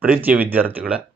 ಪ್ರೀತಿಯ ವಿದ್ಯಾರ್ಥಿಗಳೇ,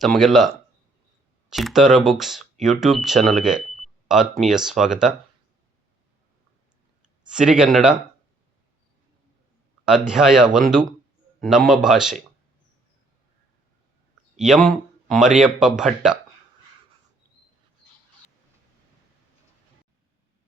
ತಮಗೆಲ್ಲ ಚಿತ್ತಾರ ಬುಕ್ಸ್ ಯೂಟ್ಯೂಬ್ ಚಾನಲ್ಗೆ ಆತ್ಮೀಯ ಸ್ವಾಗತ. ಸಿರಿಗನ್ನಡ ಅಧ್ಯಾಯ ಒಂದು, ನಮ್ಮ ಭಾಷೆ. ಎಂ. ಮರಿಯಪ್ಪ ಭಟ್ಟ.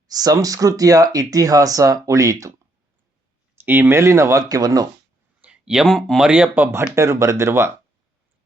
ಸಂಸ್ಕೃತಿಯ ಇತಿಹಾಸ ಉಳಿಯಿತು. ಈ ಮೇಲಿನ ವಾಕ್ಯವನ್ನು ಎಂ ಮರಿಯಪ್ಪ ಭಟ್ಟರು ಬರೆದಿರುವ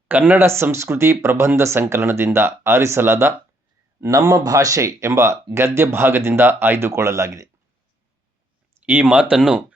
ಕನ್ನಡ ಸಂಸ್ಕೃತಿ ಪ್ರಬಂಧ ಸಂಕಲನದಿಂದ ಆರಿಸಲಾದ ನಮ್ಮ ಭಾಷೆ ಎಂಬ ಗದ್ಯ ಭಾಗದಿಂದ ಆಯ್ದುಕೊಳ್ಳಲಾಗಿದೆ. ಈ ಮಾತನ್ನು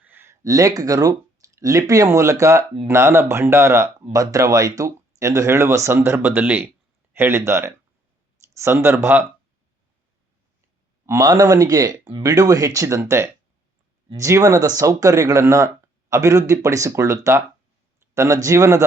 ಲೇಖಕರು ಲಿಪಿಯ ಮೂಲಕ ಜ್ಞಾನ ಭಂಡಾರ ಭದ್ರವಾಯಿತು ಎಂದು ಹೇಳುವ ಸಂದರ್ಭದಲ್ಲಿ ಹೇಳಿದ್ದಾರೆ. ಸಂದರ್ಭ, ಮಾನವನಿಗೆ ಬಿಡುವು ಹೆಚ್ಚಿದಂತೆ ಜೀವನದ ಸೌಕರ್ಯಗಳನ್ನು ಅಭಿವೃದ್ಧಿಪಡಿಸಿಕೊಳ್ಳುತ್ತಾ ತನ್ನ ಜೀವನದ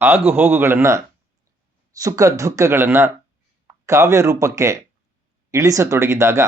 ಆಗು ಹೋಗುಗಳನ್ನು ಸುಖ ದುಃಖಗಳನ್ನು ಕಾವ್ಯ ರೂಪಕ್ಕೆ ಇಳಿಸತೊಡಗಿದಾಗ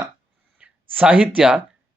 ಸಾಹಿತ್ಯ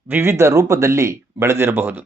ವಿವಿಧ ರೂಪದಲ್ಲಿ ಬೆಳೆದಿರಬಹುದು.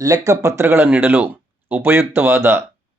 ಲೆಕ್ಕಪತ್ರಗಳನ್ನಿಡಲು ಉಪಯುಕ್ತವಾದ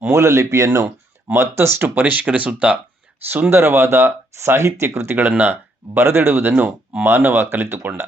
ಮೂಲಲಿಪಿಯನ್ನು ಮತ್ತಷ್ಟು ಪರಿಷ್ಕರಿಸುತ್ತಾ ಸುಂದರವಾದ ಸಾಹಿತ್ಯ ಕೃತಿಗಳನ್ನು ಬರೆದಿಡುವುದನ್ನು ಮಾನವ ಕಲಿತುಕೊಂಡ.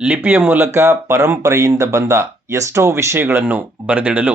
ಲಿಪಿಯ ಮೂಲಕ ಪರಂಪರೆಯಿಂದ ಬಂದ ಎಷ್ಟೋ ವಿಷಯಗಳನ್ನು ಬರೆದಿಡಲು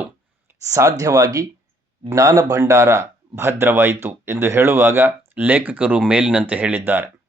ಸಾಧ್ಯವಾಗಿ ಜ್ಞಾನ ಭಂಡಾರ ಭದ್ರವಾಯಿತು ಎಂದು ಹೇಳುವಾಗ ಲೇಖಕರು ಮೇಲಿನಂತೆ ಹೇಳಿದ್ದಾರೆ.